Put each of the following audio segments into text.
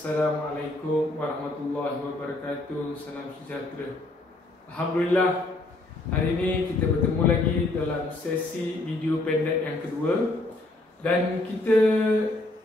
Assalamualaikum warahmatullahi wabarakatuh. Salam sejahtera. Alhamdulillah, hari ini kita bertemu lagi dalam sesi video pendek yang kedua dan kita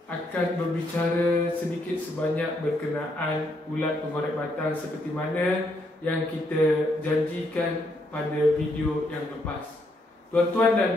akan berbicara sedikit sebanyak berkenaan ulat pengorek batang seperti mana yang kita janjikan pada video yang lepas. Tuan-tuan dan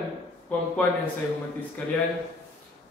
puan-puan yang saya hormati sekalian,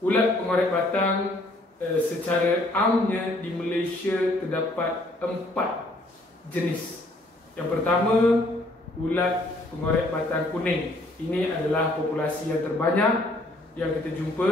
ulat pengorek batang Eh, secara amnya di Malaysia terdapat empat jenis. Yang pertama, ulat pengorek batang kuning. Ini adalah populasi yang terbanyak yang kita jumpa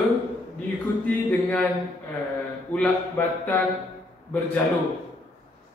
diikuti dengan uh, ulat batang berjalur.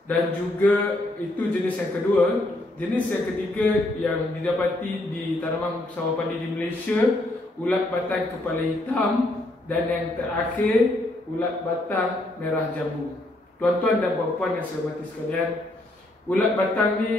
Dan juga itu jenis yang kedua. Jenis yang ketiga yang didapati di tanaman sawah padi di Malaysia, ulat batang kepala hitam dan yang terakhir ulat batang merah jambu. Tuan-tuan dan puan-puan yang saya hormati sekalian, ulat batang ni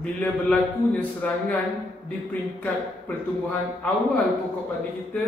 bila berlakunya serangan di peringkat pertumbuhan awal pokok padi kita,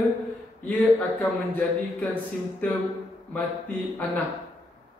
ia akan menjadikan simptom mati anak,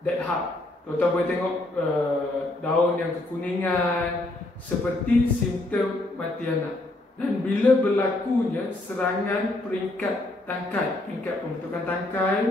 dead heart. Tuan-tuan boleh tengok uh, daun yang kekuningan seperti simptom mati anak. Dan bila berlakunya serangan peringkat tangkai, peringkat pembentukan tangkai,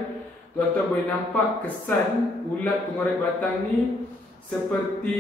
Tuan-tuan boleh nampak kesan ulat pengorek batang ni seperti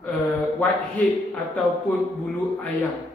uh, whitehead ataupun bulu ayam.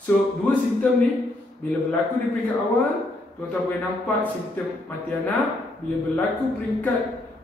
So, dua simptom ni bila berlaku di peringkat awal, tuan-tuan boleh nampak simptom mati anak. Bila berlaku peringkat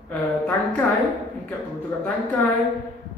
uh, tangkai, peringkat pembentukan tangkai,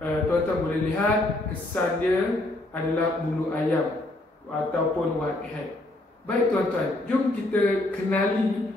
uh, tuan-tuan boleh lihat kesan dia adalah bulu ayam ataupun whitehead. Baik tuan-tuan, jom kita kenali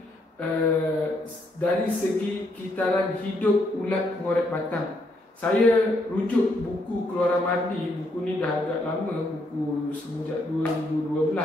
Uh, dari segi kitaran hidup ulat pengorek batang. Saya rujuk buku Keluaran Mardi, buku ni dah agak lama, buku semenjak 2012.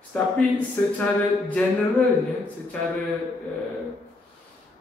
Tetapi secara generalnya, secara uh,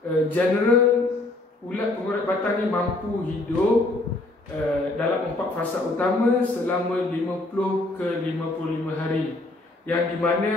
uh, general ulat pengorek batang ni mampu hidup uh, dalam empat fasa utama selama 50 ke 55 hari. Yang di mana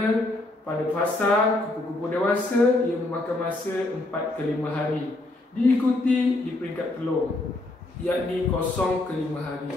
pada fasa kupu-kupu dewasa ia memakan masa 4 ke 5 hari diikuti di peringkat telur yakni kosong ke 5 hari.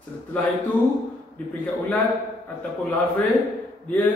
Setelah itu di peringkat ulat ataupun larva dia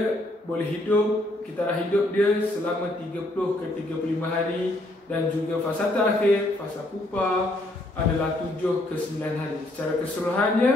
boleh hidup kita dah hidup dia selama 30 ke 35 hari dan juga fasa terakhir fasa pupa adalah 7 ke 9 hari. Secara keseluruhannya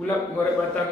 ulat pengorek batang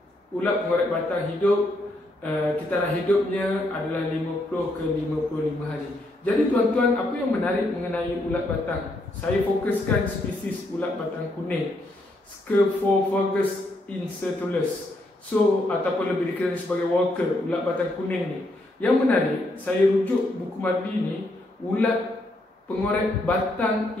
ulat pengorek batang hidup Uh, kita nak hidupnya adalah 50 ke 55 hari. Jadi tuan-tuan, apa yang menarik mengenai ulat batang? Saya fokuskan spesies ulat batang kuning. Scaphophagus incertulus. So, ataupun lebih dikenali sebagai walker, ulat batang kuning ni. Yang menarik, saya rujuk buku Mardi ni, ulat pengorek batang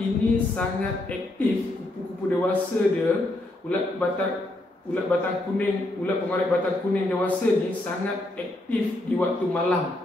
ini sangat aktif, kupu-kupu dewasa dia, ulat batang ulat batang kuning, ulat pengorek batang kuning dewasa ni sangat aktif di waktu malam.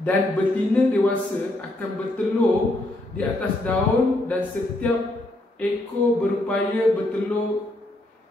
Dan betina dewasa akan bertelur di atas daun dan setiap ekor berupaya bertelur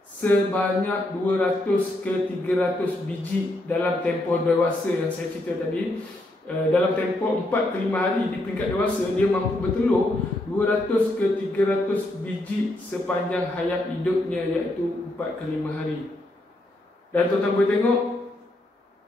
sebanyak 200 ke 300 biji dalam tempoh dewasa yang saya cerita tadi. Eh, dalam tempoh 4 ke 5 hari di peringkat dewasa dia mampu bertelur 200 ke 300 biji sepanjang hayat hidupnya iaitu 4 ke 5 hari. Dan tuan-tuan boleh tengok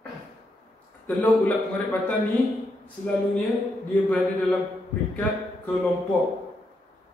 telur ulat pengorek batang ni selalunya dia berada dalam peringkat kelompok.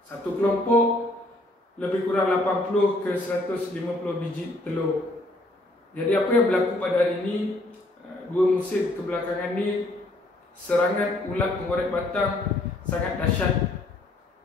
Satu kelompok lebih kurang 80 ke 150 biji telur. Jadi apa yang berlaku pada hari ini eh, dua musim kebelakangan ni serangan ulat pengorek batang sangat dahsyat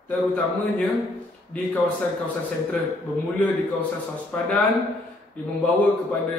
terutamanya di kawasan-kawasan sentral bermula di kawasan South Padan dia membawa kepada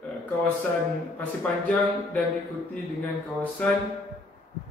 uh, kawasan Pasir Panjang dan diikuti dengan kawasan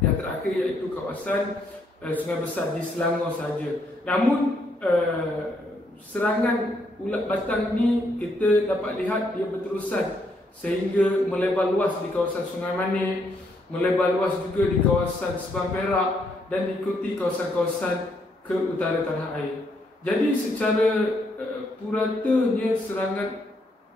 yang terakhir iaitu kawasan uh, Sungai Besar di Selangor saja. Namun uh, serangan ulat batang ni kita dapat lihat dia berterusan sehingga melebar luas di kawasan Sungai Manik melebar luas juga di kawasan Sebang Perak dan diikuti kawasan-kawasan ke utara tanah air. Jadi secara uh, puratanya serangan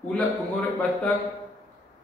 ulat pengorek batang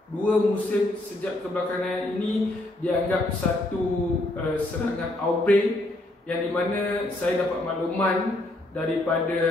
dua musim sejak kebelakangan ini dianggap satu uh, serangan outbreak yang di mana saya dapat makluman daripada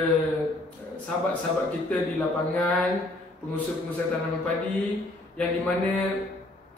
uh, sahabat-sahabat kita di lapangan, pengusaha-pengusaha tanaman padi yang di mana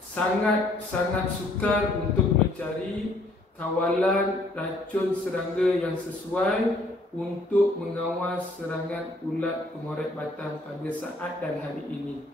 sangat-sangat sukar untuk mencari kawalan racun serangga yang sesuai untuk mengawal serangan ulat pengorek batang pada saat dan hari ini.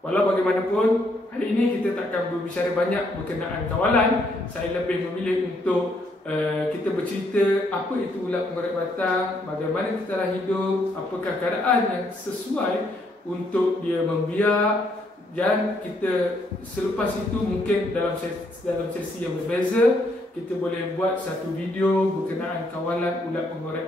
Walau bagaimanapun, hari ini kita takkan berbicara banyak berkenaan kawalan. Saya lebih memilih untuk uh, kita bercerita apa itu ulat pengorek batang, bagaimana kita lah hidup, apakah keadaan yang sesuai untuk dia membiak dan kita selepas itu mungkin dalam sesi, dalam sesi yang berbeza kita boleh buat satu video berkenaan kawalan ulat pengorek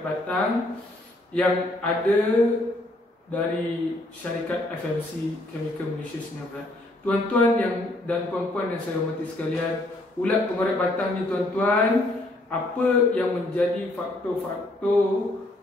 batang yang ada dari syarikat FMC Chemical Malaysia Singapura. Tuan-tuan yang dan puan-puan yang saya hormati sekalian, ulat pengorek batang ni tuan-tuan, apa yang menjadi faktor-faktor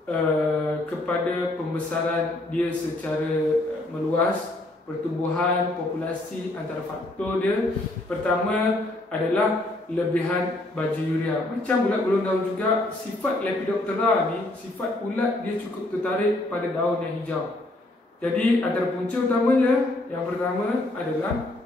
uh, kepada pembesaran dia secara uh, meluas, pertumbuhan populasi antara faktor dia. Pertama adalah lebihan baju urea. Macam ulat belum daun juga, sifat Lepidoptera ni, sifat ulat dia cukup tertarik pada daun yang hijau. Jadi antara punca utamanya yang pertama adalah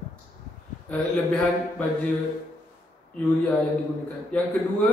uh, lebihan baja urea yang digunakan. Yang kedua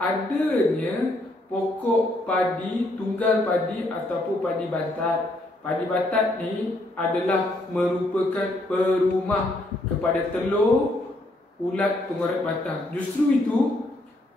adanya pokok padi, tunggal padi ataupun padi bantat. Padi bantat ni adalah merupakan perumah kepada telur ulat pengorek batang. Justru itu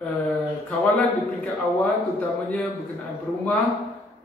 uh, kawalan di peringkat awal terutamanya berkenaan perumah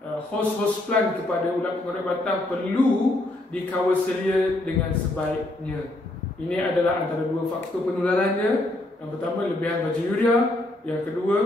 Uh, host-host plant kepada ulat pengorek batang perlu dikawal selia dengan sebaiknya. Ini adalah antara dua faktor penularannya. Yang pertama, lebihan baju urea. Yang kedua,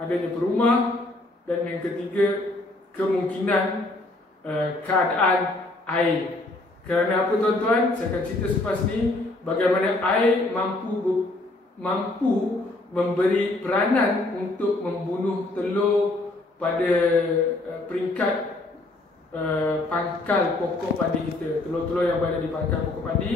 adanya perumah. Dan yang ketiga, kemungkinan uh, keadaan air. Kerana apa tuan-tuan? Saya akan cerita selepas ni bagaimana air mampu mampu memberi peranan untuk membunuh telur pada uh, peringkat uh, pangkal pokok padi kita telur-telur yang berada di pangkal pokok padi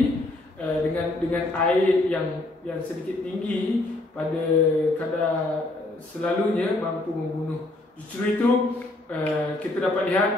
uh, dengan dengan air yang yang sedikit tinggi pada kadar selalunya mampu membunuh justru itu uh, kita dapat lihat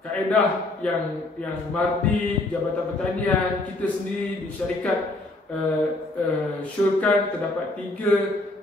kaedah yang yang Mardi Jabatan Pertanian kita sendiri di syarikat uh, uh, syurkan terdapat tiga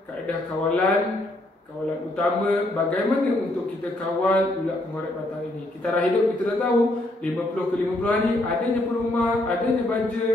kaedah kawalan kawalan utama bagaimana untuk kita kawal ulat pengorek batang ini. Kita dah hidup, kita dah tahu 50 ke 50 hari adanya perumah, adanya baja,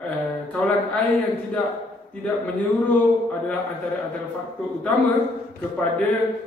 uh, kawalan air yang tidak tidak menyeluruh adalah antara-antara faktor utama kepada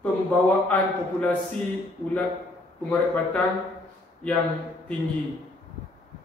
pembawaan populasi ulat pengorek batang yang tinggi.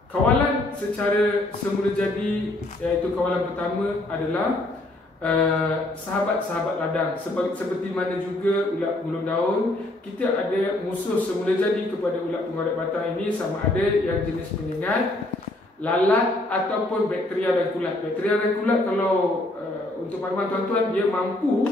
Kawalan secara semula jadi iaitu kawalan pertama adalah Uh, sahabat-sahabat ladang. Seperti mana juga ulat bulu daun kita ada musuh semula jadi kepada ulat pengorek batang ini. Sama ada yang jenis penyengat lalat ataupun bakteria dan kulat. Bakteria dan kulat kalau uh, untuk maklumat tuan-tuan dia mampu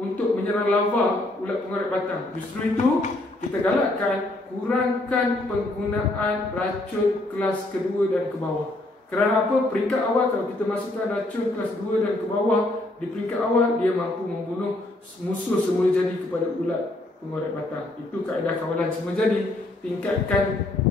untuk menyerang lava ulat pengorek batang. Justru itu kita galakkan kurangkan penggunaan racun kelas kedua dan ke bawah kerana apa peringkat awal kalau kita masukkan racun kelas 2 dan ke bawah di peringkat awal dia mampu membunuh musuh semula jadi kepada ulat pengorek batang. Itu kaedah kawalan semula jadi. Tingkatkan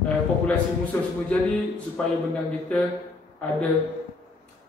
uh, populasi musuh semula jadi supaya benang kita ada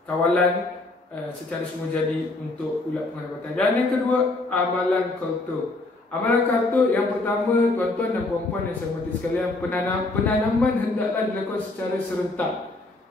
kawalan uh, secara semula jadi untuk ulat pengorek batang. Dan yang kedua, amalan kultur. Amalan kultur yang pertama, tuan-tuan dan puan-puan yang saya hormati sekalian, penanam, penanaman hendaklah dilakukan secara serentak.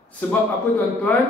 Sebab apa tuan-tuan?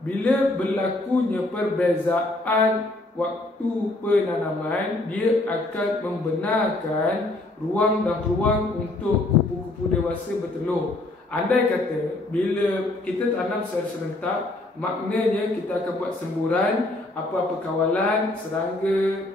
bila berlakunya perbezaan waktu penanaman dia akan membenarkan ruang dan peluang untuk kupu-kupu dewasa bertelur andai kata bila kita tanam secara serentak maknanya kita akan buat semburan apa-apa kawalan serangga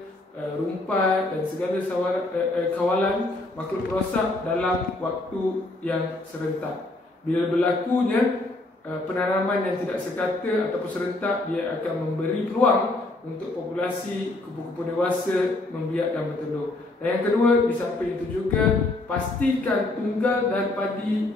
rumpat dan segala eh, eh, kawalan makhluk rosak dalam waktu yang serentak bila berlakunya Eh, penanaman yang tidak sekata ataupun serentak dia akan memberi peluang untuk populasi kupu-kupu dewasa membiak dan bertelur. Dan yang kedua, di samping itu juga pastikan tunggal dan padi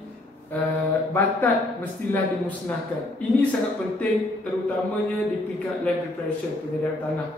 uh, batat mestilah dimusnahkan. Ini sangat penting terutamanya di peringkat land preparation penyediaan tanah.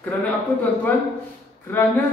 Kerana apa tuan-tuan? Kerana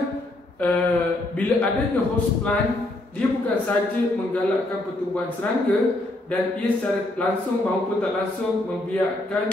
uh, bila adanya host plant, dia bukan saja menggalakkan pertumbuhan serangga dan ia secara langsung maupun tak langsung membiarkan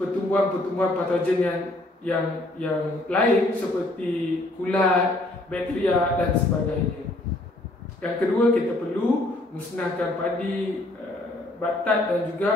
pertumbuhan-pertumbuhan patogen yang yang yang lain seperti kulat, bakteria dan sebagainya. Yang kedua kita perlu musnahkan padi uh, batat dan juga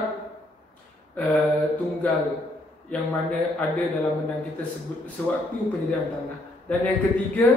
uh, tunggal yang mana ada dalam benang kita sewaktu penyediaan tanah. Dan yang ketiga,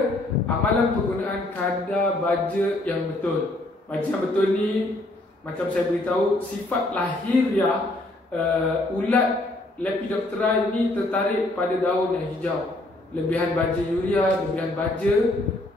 amalan penggunaan kadar baja yang betul. Baja yang betul ni macam saya beritahu sifat lahiriah uh, ulat Lepidoptera ini tertarik pada daun yang hijau. Lebihan baja urea, lebihan baja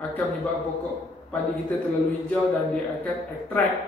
akan menyebabkan pokok padi kita terlalu hijau dan dia akan attract,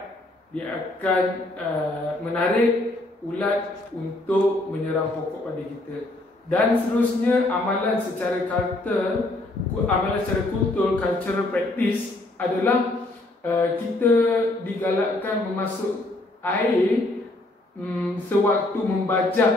dia akan uh, menarik ulat untuk menyerang pokok padi kita. Dan seterusnya amalan secara kultur, amalan secara kultur, cultural practice adalah uh, kita digalakkan memasuk air um, sewaktu membajak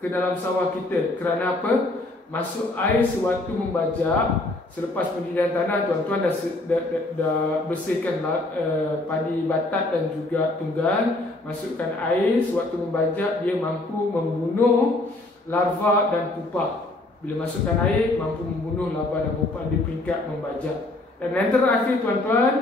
ke dalam sawah kita kerana apa? Masuk air sewaktu membajak selepas pendirian tanah tuan-tuan dah, dah, dah, dah bersihkan uh, padi batat dan juga tunggal masukkan air sewaktu membajak dia mampu membunuh larva dan pupa. Bila masukkan air mampu membunuh larva dan pupa di peringkat membajak. Dan yang terakhir tuan-tuan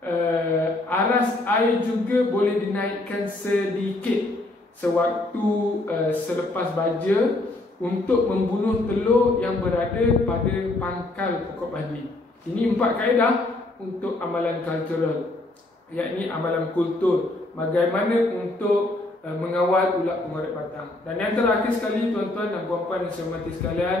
uh, aras air juga boleh dinaikkan sedikit sewaktu uh, selepas baja untuk membunuh telur yang berada pada pangkal pokok padi. Ini empat kaedah untuk amalan kultural, yakni amalan kultur. Bagaimana untuk uh, mengawal ulat pengorek batang. Dan yang terakhir sekali tuan-tuan dan puan-puan yang saya hormati sekalian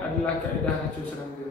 adalah kaedah racun serangga.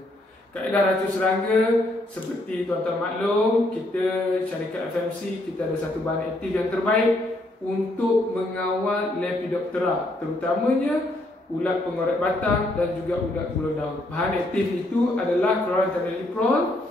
Kaedah racun serangga seperti tuan-tuan maklum, kita syarikat FMC kita ada satu bahan aktif yang terbaik untuk mengawal Lepidoptera terutamanya ulat pengorek batang dan juga ulat bulu daun. Bahan aktif itu adalah chlorantraniliprol.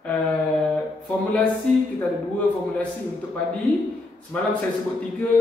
Uh, formulasi kita ada dua formulasi untuk padi. Semalam saya sebut tiga.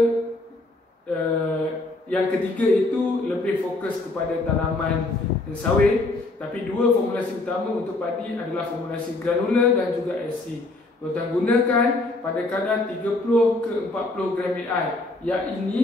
Uh, yang ketiga itu lebih fokus kepada tanaman sawit. Tapi dua formulasi utama untuk padi adalah formulasi granula dan juga SC. Tuan-tuan gunakan pada kadar 30 ke 40 gram air. Yang ini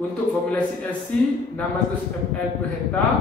untuk formulasi SC 600 ml per hektar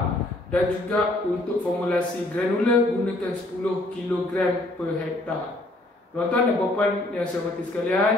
dan juga untuk formulasi granula gunakan 10 kg per hektar. Tuan-tuan dan puan yang saya hormati sekalian,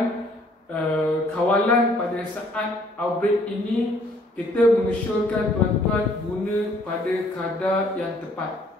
uh, kawalan pada saat outbreak ini kita mengesyorkan tuan-tuan guna pada kadar yang tepat.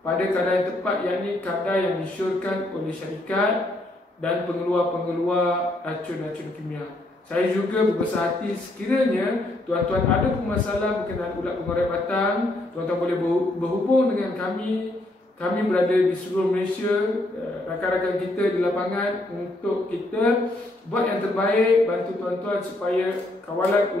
Pada kadar yang tepat yakni kadar yang disyorkan oleh syarikat dan pengeluar-pengeluar racun-racun kimia. Saya juga berbesar hati sekiranya tuan-tuan ada permasalahan berkenaan ulat pengorek batang, tuan-tuan boleh berhubung dengan kami. Kami berada di seluruh Malaysia, eh, rakan-rakan kita di lapangan untuk kita buat yang terbaik bantu tuan-tuan supaya kawalan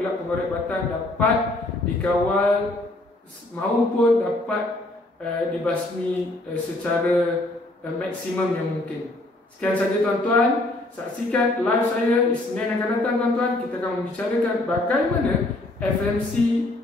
ulat pengorek batang dapat dikawal maupun dapat uh, dibasmi uh, secara uh, maksimum yang mungkin. Sekian saja tuan-tuan. Saksikan live saya Isnin akan datang tuan-tuan. Kita akan membicarakan bagaimana FMC,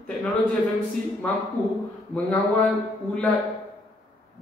teknologi FMC mampu mengawal ulat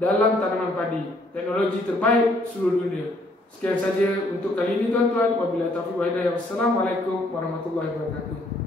dalam tanaman padi. Teknologi terbaik seluruh dunia. Sekian saja untuk kali ini tuan-tuan. Wabillahi taufiq wa hidayah. Wassalamualaikum warahmatullahi wabarakatuh.